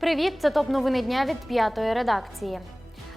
Привіт, це топ новини дня від п'ятої редакції.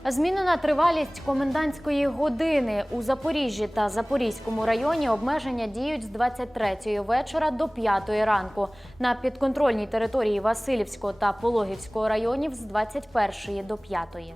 Змінена тривалість комендантської години у Запоріжжі та Запорізькому районі. Обмеження діють з 23-ї вечора до 5-ї ранку. На підконтрольній території Васильівського та Пологівського районів з 21-ї до 5-ї.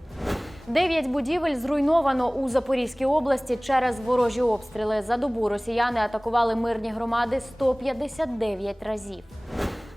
Дев'ять будівель зруйновано у Запорізькій області через ворожі обстріли. За добу росіяни атакували мирні громади 159 разів.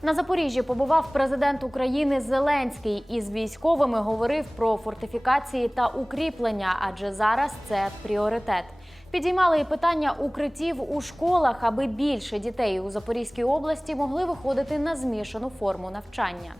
На Запоріжжі побував президент України Зеленський і з військовими говорив про фортифікації та укріплення, адже зараз це пріоритет. Підіймали і питання укриттів у школах, аби більше дітей у Запорізькій області могли виходити на змішану форму навчання.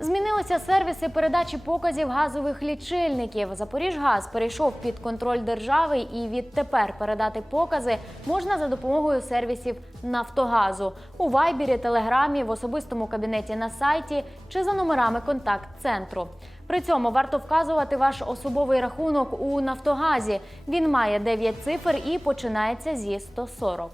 Змінилися сервіси передачі показів газових лічильників. Запоріжгаз перейшов під контроль держави, і відтепер передати покази можна за допомогою сервісів Нафтогазу у Вайбері, Телеграмі, в особистому кабінеті на сайті чи за номерами контакт-центру. При цьому варто вказувати ваш особовий рахунок у Нафтогазі. Він має 9 цифр і починається зі 140.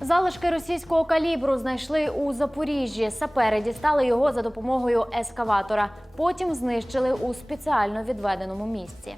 Залишки російського калібру знайшли у Запоріжжі. Сапери дістали його за допомогою ескаватора. Потім знищили у спеціально відведеному місці.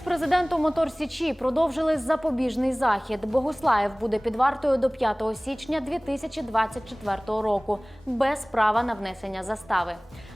Екс-президенту Мотор Січі продовжили запобіжний захід. Богуслаєв буде під вартою до 5 січня 2024 року без права на внесення застави.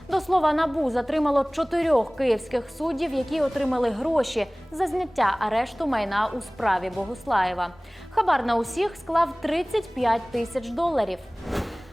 До слова, набу затримало чотирьох київських суддів, які отримали гроші за зняття арешту майна у справі Богуслаєва. Хабар на усіх склав 35 тисяч доларів.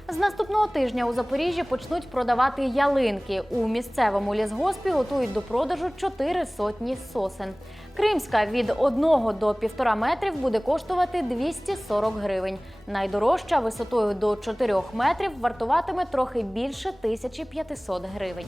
З наступного тижня у Запоріжжі почнуть продавати ялинки. У місцевому лісгоспі готують до продажу чотири сотні сосен. Кримська від 1 до 1,5 метрів буде коштувати 240 гривень. Найдорожча висотою до 4 метрів вартуватиме трохи більше 1500 гривень.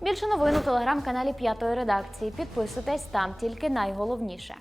Більше новин у телеграм-каналі П'ятої редакції. Підписуйтесь там тільки найголовніше.